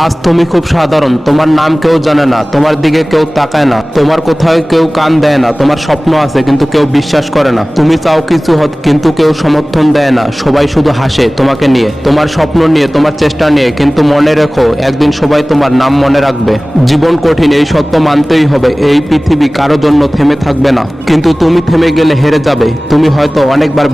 আজ তুমি খুব সাধারণ, তোমার নাম কেউ জানে না, তোমার দিকে কেউ তাকায় না, তোমার কোথাও কেউ কান দেয় না, তোমার স্বপ্ন আছে কিন্তু কেউ বিশ্বাস করে না। তুমি চাও কিছু হত কিন্তু কেউ সমর্থন দেয় না, সবাই শুধু হাসে তোমাকে নিয়ে। তোমার স্বপ্ন নিয়ে, তোমার চেষ্টা নিয়ে, কিন্তু মনে রেখো, একদিন সবাই তোমার নাম মনে রাখবে। জীবন কঠিন, এই সত্য মানতেই হবে, এই পৃথিবী কারও জন্য থেমে থাকবে না। কিন্তু তুমি থেমে গেলে হেরে যাবে। তুমি হয়তো অনেকবার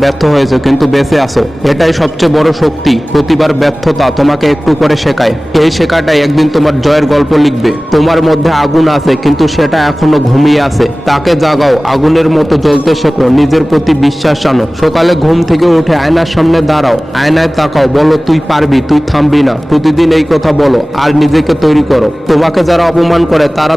ব্যর্থ হয়েছো, কিন্তু বেঁচে আছো। এটাই সবচেয়ে বড় শক্তি, প্রতিবার ব্যর্থতা তোমাকে একটু করে শেখায়। এই শেখাটাই একদিন তোমার জয়ের গল্প লিখবে। তোমার মধ্যে আগুন আছে, কিন্তু সেটা এখনও ঘুমিয়ে আছে। তাকে জাগাও, আগুনের মতো জ্বলতে শেখো, নিজের প্রতি বিশ্বাস আনো। সকালে ঘুম থেকে উঠে আয়নার সামনে দাঁড়াও। আয়নায় তাকাও, বলো, তুই পারবি, তুই থামবি না। প্রতিদিন এই কথা বলো, আর নিজেকে তৈরি করো। তোমাকে যারা অপমান করে, তারা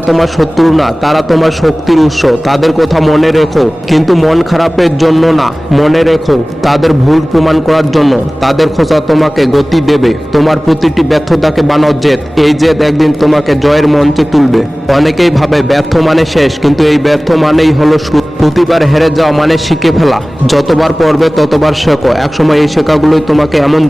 তোমার শত্রু না, তারা তোমার শক্তির উৎস। তাদের কথা মনে রেখো, কিন্তু মন খারাপের জন্য না, মনে রেখো, তাদের ভুল প্রমাণ করার জন্য। তাদের খোঁজা তোমাকে গতি দেবে। তোমার প্রতিটি ব্যর্থতাকে বানাও জেদ এই জেদ একদিন তোমাকে জয়ের মঞ্চে তুলবে। অনেকেই ভাবে ব্যর্থ মানে শেষ, কিন্তু এই ব্যর্থ মানেই হলো প্রতিবার হেরে যাওয়া মানে শিখে ফেলা। যতবার পড়বে ততবার শেখো। একসময় এই শেখাগুলোই তোমাকে এমন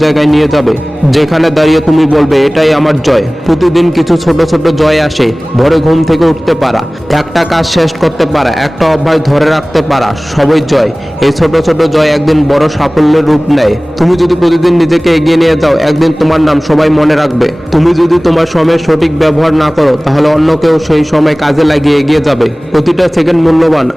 জায়গায় নিয়ে যাবে, যেখানে দাঁড়িয়ে তুমি বলবে, এটাই আমার জয়। প্রতিদিন কিছু ছোট ছোট জয় আসে। ভোরে ঘুম থেকে উঠতে পারা। একটা কাজ শেষ করতে পারা, একটা অভ্যাস ধরে রাখতে পারা, সবই জয়। এই ছোট ছোট জয় একদিন বড় সাফল্যের রূপ নেয়। তুমি যদি প্রতিদিন নিজেকে এগিয়ে নিয়ে যাও, একদিন তোমার নাম সবাই মনে রাখবে। তুমি যদি তোমার সময়ের সঠিক ব্যবহার না করো, তাহলে অন্য কেউ সেই সময় কাজে লাগিয়ে এগিয়ে যাবে। প্রতিটা সেকেন্ড মূল্যবান।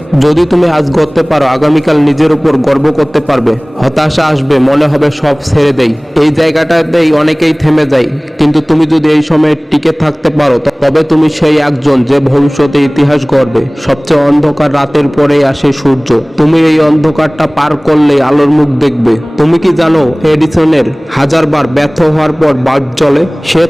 যদি তুমি আজ করতে পারো, আগামীকাল নিজের উপর গর্ব করতে পারবে। হতাশা আসবে, মনে হবে সব ছেড়ে দেই। এই জায়গাটাতেই অনেকেই থেমে যায়। কিন্তু তুমি যদি এই সময়ে টিকে থাকতে পারো, তবে তুমি সেই একজন যে ভবিষ্যতে ইতিহাস গড়বে। সবচেয়ে অন্ধকার রাতের পরেই আসে সূর্য। তুমি এই অন্ধকারটা পার করলেই আলোর মুখ দেখবে। তুমি কি জানো, এডিসনের হাজারবার ব্যর্থ হওয়ার পর বাল্ব জ্বলে? সে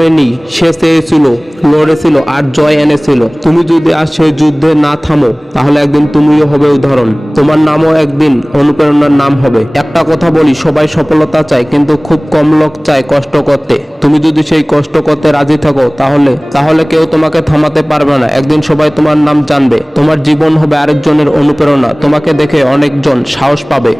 থামেনি, সে চেয়েছিল, লড়েছিল আর জয় এনেছিল। তুমি যদি আজ সেই যুদ্ধে না থামো, তাহলে একদিন তুমিও হবে উদাহরণ। তোমার নামও একদিন অনুপ্রেরণার নাম হবে। একটা কথা বলি, সবাই সফলতা চায়, কিন্তু খুব কম লোক চায় কষ্ট করতে। তুমি যদি সেই কষ্ট করতে রাজি থাকো, তাহলে তাহলে কেউ তোমাকে থামাতে পারবে না। একদিন সবাই তোমার নাম জানবে। তোমার জীবন হবে আরেকজনের অনুপ্রেরণা। তোমাকে দেখে অনেকজন সাহস পাবে।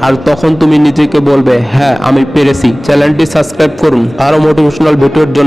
আর তখন তুমি নিজেকে বলবে হ্যাঁ আমি পেরেছি। চ্যানেলটি সাবস্ক্রাইব করুন। আরও মোটিভেশনাল ভিডিওর জন্য